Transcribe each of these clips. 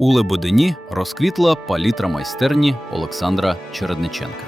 У Лебедині розквітла палітра майстерні Олександра Чередниченка.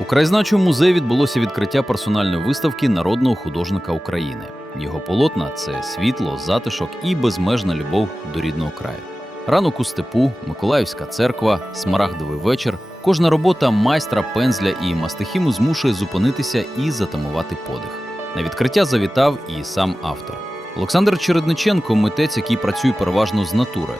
У краєзнавчому музеї відбулося відкриття персональної виставки народного художника України. Його полотна це світло, затишок і безмежна любов до рідного краю. Ранок у степу, Миколаївська церква, смарагдовий вечір. Кожна робота майстра, пензля і мастихіму змушує зупинитися і затамувати подих. На відкриття завітав і сам автор. Олександр Чередниченко митець, який працює переважно з натури,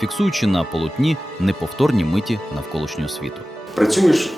фіксуючи на полотні неповторні миті навколишнього світу. працюєш,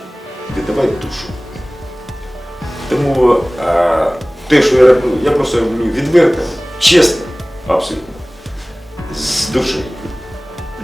віддавай душу. Тому а, те, що я роблю, я просто роблю відверто, чесно, абсолютно, з душі.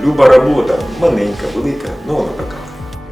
Люба робота, маленька, велика, ну вона така.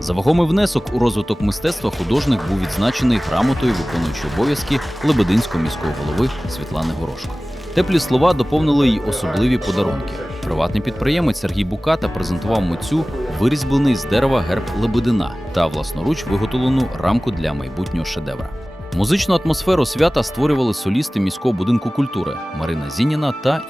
За вагомий внесок у розвиток мистецтва художник був відзначений грамотою виконуючої обов'язки Лебединського міського голови Світлани Горошко. Теплі слова доповнили й особливі подарунки. Приватний підприємець Сергій Буката презентував митцю вирізблений з дерева герб Лебедина та власноруч виготовлену рамку для майбутнього шедевра. Музичну атмосферу свята створювали солісти міського будинку культури Марина Зініна та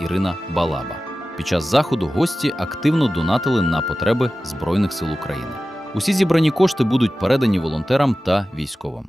Ірина Балаба. Під час заходу гості активно донатили на потреби Збройних сил України. Усі зібрані кошти будуть передані волонтерам та військовим.